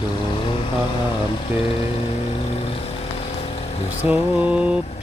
저와 함께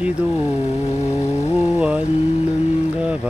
무섭지도 않는가 봐.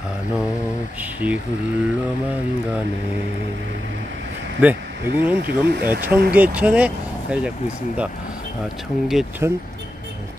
한없이 흘러만 가네. 네 여기는 지금 에, 청계천에 자리 잡고 있습니다. 아, 청계천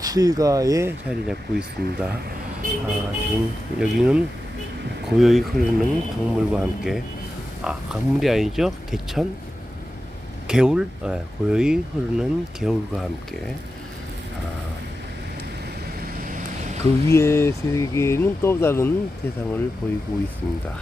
칠가에 자리 잡고 있습니다. 아, 지금 여기는 고요히 흐르는 강물과 함께. 아 강물이 아니죠? 개천 개울 예, 고요히 흐르는 개울과 함께 아, 그 위의 세계는 또 다른 세상을 보이고 있습니다.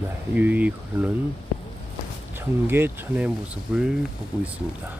네, 유이 흐르는 청계천의 모습을 보고 있습니다.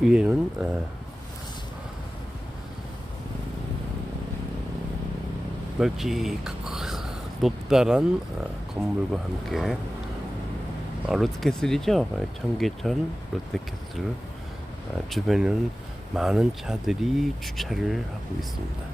위에는 어, 널찍 높다란 어, 건물과 함께. 어, 롯데캐슬이죠? 예, 청계천 롯데캐슬. 어, 주변에는 많은 차들이 주차를 하고 있습니다.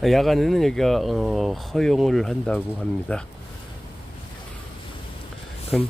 아, 야간에는 여기가 어, 허용을 한다고 합니다. 그럼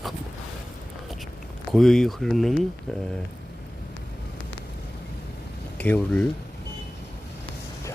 고요히 흐르는 에, 개울을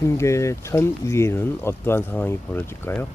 청계천 위에는 어떠한 상황이 벌어질까요?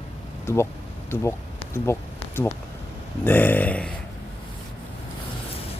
뚜벅 뚜벅 뚜벅 뚜벅 네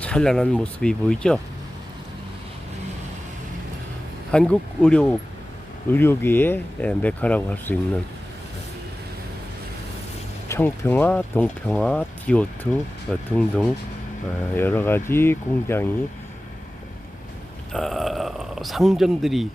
찬란한 모습이 보이죠? 한국 의료 의료계의 에, 메카라고 할 수 있는 청평화, 동평화, 디오트 어, 등등 어, 여러 가지 공장이 어, 상점들이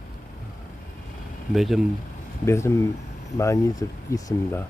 매점 매점 많이 있, 있습니다.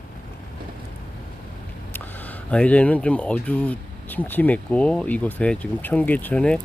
아, 예전에는 좀 어주 침침했고 이곳에 지금 청계천에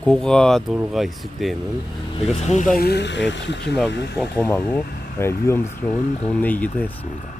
고가도로가 있을 때에는 여기가 상당히 예, 침침하고 꼼꼼하고 예, 위험스러운 동네이기도 했습니다.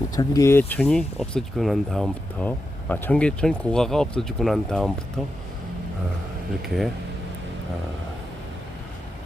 이 청계천이 없어지고 난 다음부터 아 청계천 고가가 없어지고 난 다음부터 아, 이렇게 아,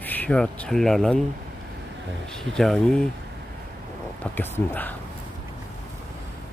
휘어 찬란한 예, 시장이 바뀌었습니다.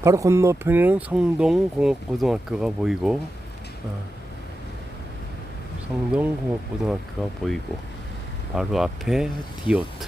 바로 건너편에는 성동공업고등학교가 보이고 어, 성동공업고등학교가 보이고 바로 앞에 디오트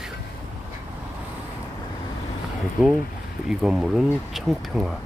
그리고 이 건물은 청평화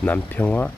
남평화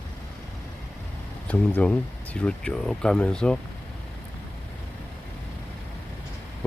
등등 뒤로 쭉 가면서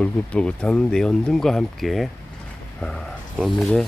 울긋불긋한 내연등과 함께 아, 오늘의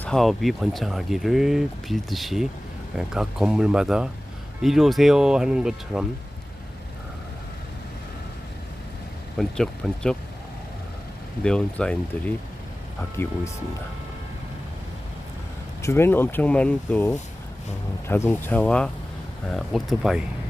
사업이 번창하기를 빌듯이 예, 각 건물마다 이리 오세요 하는 것처럼 번쩍번쩍 네온 사인들이 바뀌고 있습니다. 주변에 엄청 많은 또 어, 자동차와 아, 오토바이, 아,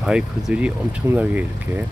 바이크들이 엄청나게 이렇게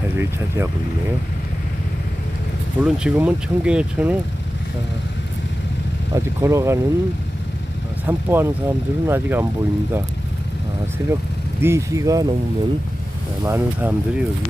자리를 차지하고 있네요. 물론 지금은 청계천을 아, 아직 걸어가는 아, 산보하는 사람들은 아직 안 보입니다. 아, 새벽 4시가 넘으면 아, 많은 사람들이 여기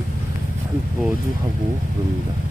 산보도 하고 그럽니다.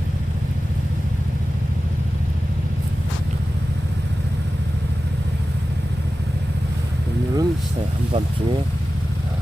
아, 한밤중에 아,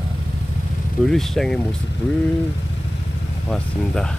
의류시장의 모습을 보았습니다.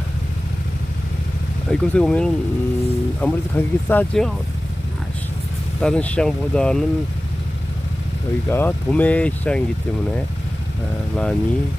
아, 이곳에 오면은 음, 아무래도 가격이 싸죠. 다른 시장보다는 여기가 도매 시장이기 때문에 어, 많이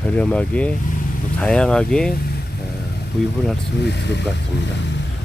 저렴하게 또 다양하게 어, 구입을 할 수 있을 것 같습니다.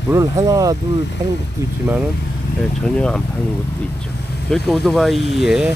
물론 하나 둘 파는 것도 있지만은 예, 전혀 안 파는 것도 있죠. 저렇게 오토바이에 예,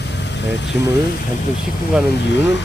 짐을 잔뜩 싣고 가는 이유는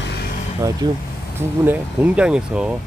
아, 지금 부근에 공장에서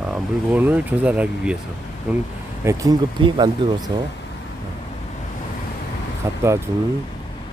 아, 물건을 조달하기 위해서 예, 긴급히 만들어서 어, 갖다 주는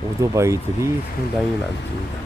오토바이들이 상당히 많습니다.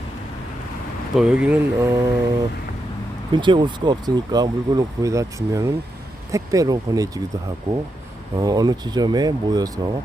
또 여기는 어, 근처에 올 수가 없으니까 물건을 구해다 주면은 택배로 보내주기도 하고 어, 어느 지점에 모여서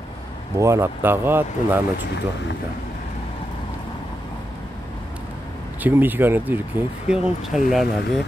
모아놨다가 또 나눠주기도 합니다. 지금 이 시간에도 이렇게 휘황찬란하게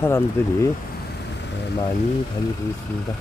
사람들이 어, 많이 다니고 있습니다.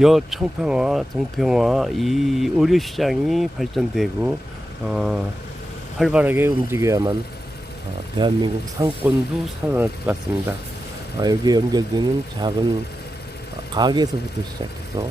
여 청평화, 동평화 이 의료 시장이 발전되고 어, 활발하게 움직여야만 어, 대한민국 상권도 살아날 것 같습니다. 아, 여기에 연결되는 작은 가게에서부터 시작해서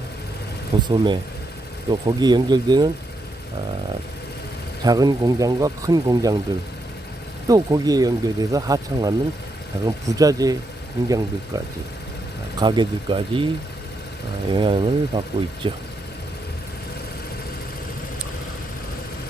도소매 또 거기에 연결되는 아, 작은 공장과 큰 공장들 또 거기에 연결돼서 하청하는 작은 부자재 공장들까지 아, 가게들까지 아, 영향을 받고 있죠.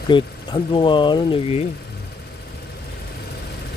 그 한동안은 여기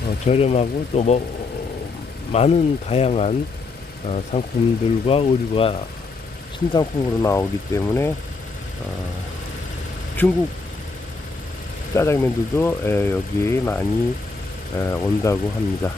어, 저렴하고 또 뭐 많은 다양한 어, 상품들과 의류가 신상품으로 나오기 때문에 어, 중국 짜장면들도 에, 여기 많이 에, 온다고 합니다.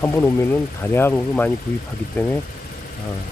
한번 오면은 다량으로 많이 구입하기 때문에 어,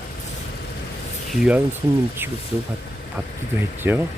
귀한 손님 취급도 받, 받기도 했죠.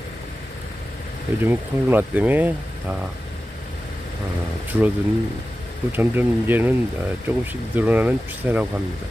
요즘은 코로나 때문에 다 어, 줄어든 또 점점 이제는 어, 조금씩 늘어나는 추세라고 합니다.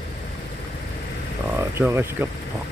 아, 저 아가씨가 막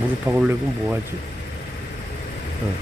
무릎하고 내고 뭐하지? 어.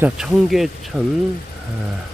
자, 청계천, 아,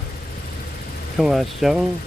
평화시장,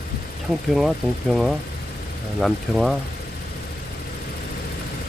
청평화, 동평화, 아, 남평화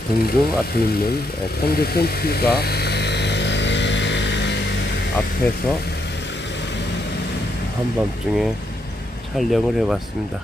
등등 앞에 있는 예, 청계천 칠가 앞에서 한밤중에 촬영을 해봤습니다.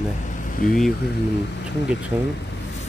네, 유이 흐르는 청계천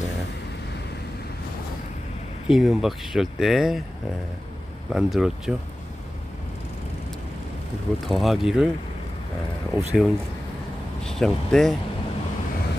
네. 이명박 시절 때 예, 만들었죠. 그리고 더하기를 예, 오세훈 시장 때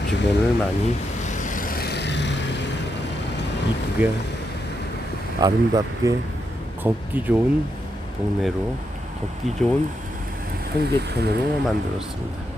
주변을 많이 이쁘게 아름답게 걷기 좋은 동네로 걷기 좋은 청계천으로 만들었습니다.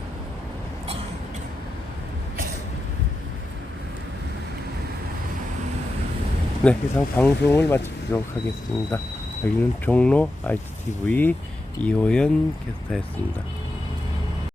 네, 이상 방송을 마치도록 하겠습니다. 여기는 종로 ITV 이호연 캐스터였습니다.